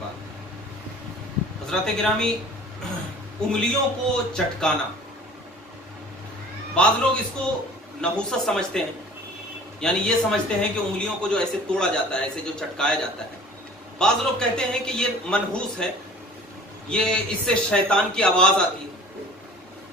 बाद उंगलियों को चटकाना। बाज लोग इसको नहुसत समझते हैं। यानी ये समझते हैं कि उंगलियों को जो ऐसे तोड़ा जाता है, ऐसे जो चटकाया जाता है। बाज लोग कहते हैं कि ये मनहूस है। ये इससे शैतान की आवाज़ आती है।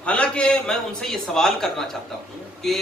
हालाँकि मैं उनसे ये सवाल करना चाहता हूँ कि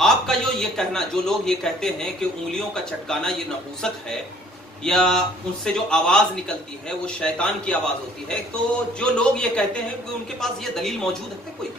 आपका जो ये कहना, जो लोग ये कहते हैं कि उंगलियों का चटकाना ये नहूसत है, या उनसे जो आवाज़ निकलती है, वो शैतान की आवाज़ होती है तो जो लोग ये कहते हैं कि उनके पास ये दलील मौजूद है कोई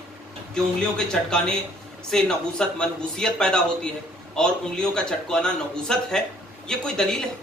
जो उंगलियों के चटकाने से नहूसत मनहूसियत पैदा होती है और उंगलियों का चटकाना नहूसत है, ये कोई दलील है?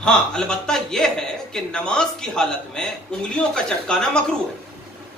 हाँ अलबत्ता यह है कि नमाज़ की हालत में उंगलियों का चटकाना मकरू है।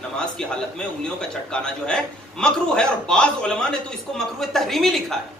नमाज़ की हालत में उंगलियों का चटकाना जो है मकरू है और बाज उलमा ने तो इसको मकरू तहरीमी लिखा है।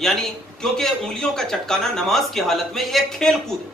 यानी क्योंकि उंगलियों का चटकाना नमाज़ की हालत में एक खेल कूद है।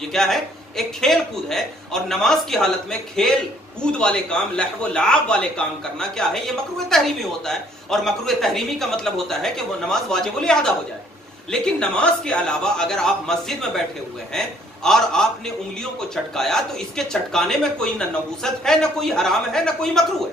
ये क्या है? एक खेल कूद है और नमाज़ की हालत में खेल कूद वाले काम, लहव लाभ वाले काम करना क्या है? ये मकरू तहरीमी होता है। और मकरू तहरीमी का मतलब होता है कि वो नमाज़ वाजिब लिहाजा हो जाए। लेकिन नमाज़ के अलावा अगर आप मस्जिद में बैठे हुए हैं और आपने उंगलियों को चटकाया तो इसके चटकाने में कोई न नबूसत है, न कोई हराम है, न कोई मकरू है।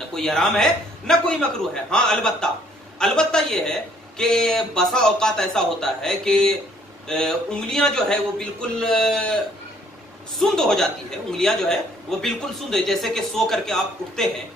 न कोई हराम है, न कोई मकरू है। हाँ अलबत्ता। अलबत्ता यह है कि बसा औकात ऐसा होता है कि उंगलियाँ जो है वो बिल्कुल सुंद हो जाती है। उंगलियाँ जो है वो बिल्कुल सुंद है। जैसे कि सो करके आप उठते हैं।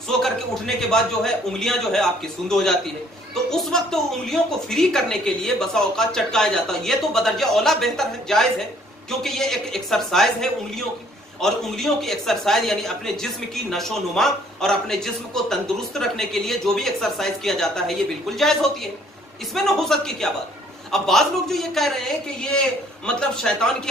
सो करके उठने के बाद जो है उंगलियाँ जो है आपकी सुंद हो जाती है। तो उस वक्त तो उंगलियों को फ्री करने के लिए बसा औकात चटकाया जाता है। ये तो बदरजा ओला बेहतर है, जायज़ है। क्योंकि ये एक एक्सरसाइज है उंगलियों की। और उंगलियों की एक्सरसाइज यानी अपने जिस्म की नशो नुमा और अपने जिस्म को तंदुरुस्त रखने के लिए जो भी एक्सरसाइज किया जाता है, ये बिल्कुल जायज़ होती है। इसमें नहुसत की क्या बात? अब बाज लोग जो ये कह रहे हैं कि ये मतलब शैतान की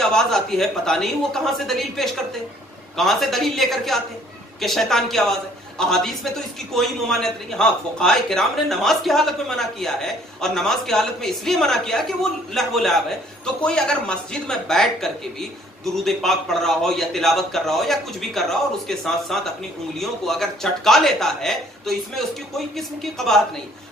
आवाज़ आती है, पता नहीं वो कहाँ से दलील पेश करते हैं कहाँ से दलील लेकर के आते हैं। कि शैतान की आवाज़ है। अहादीस में तो इसकी कोई ममानियत नहीं। हाँ फुकाय किराम ने नमाज़ की हालत में मना किया है और नमाज़ की हालत में इसलिए मना किया कि वो लहव लाभ है। तो कोई अगर मस्जिद में बैठ करके भी दुरूद पाक पढ़ रहा हो या तिलावत कर रहा हो या कुछ भी कर रहा हो और उसके साथ साथ अपनी उंगलियों को अगर चटका लेता है तो इसमें उसकी कोई किस्म की कबाहत नहीं।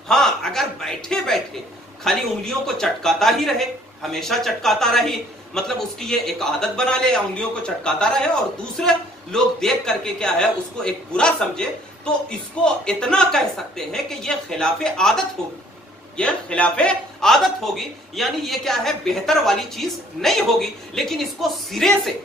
हाँ अगर बैठे बैठे खाली उंगलियों को चटकाता ही रहे, हमेशा चटकाता रहे मतलब उसकी ये एक आदत बना ले, उंगलियों को चटकाता रहे और दूसरे लोग देख करके क्या है, उसको एक बुरा समझे तो इसको इतना कह सकते हैं कि ये खिलाफ आदत होगी। ये खिलाफ आदत होगी, यानी ये क्या है, बेहतर वाली चीज़ नहीं होगी। लेकिन इसको सिरे से,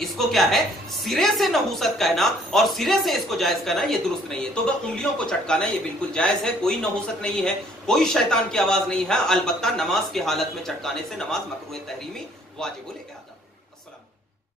इसको क्या है, सिरे से नहूसत कहना और सिरे से इसको जायज़ कहना ये दुरुस्त नहीं है। तो वह उंगलियों को चटकाना, ये बिल्कुल जायज़ है, कोई नहूसत नहीं है, कोई शैतान की आवाज़ नहीं है, अलबत्ता नमाज़ की हालत में चटकाने से नमाज़ मकरू तहरीमी वाजिबुल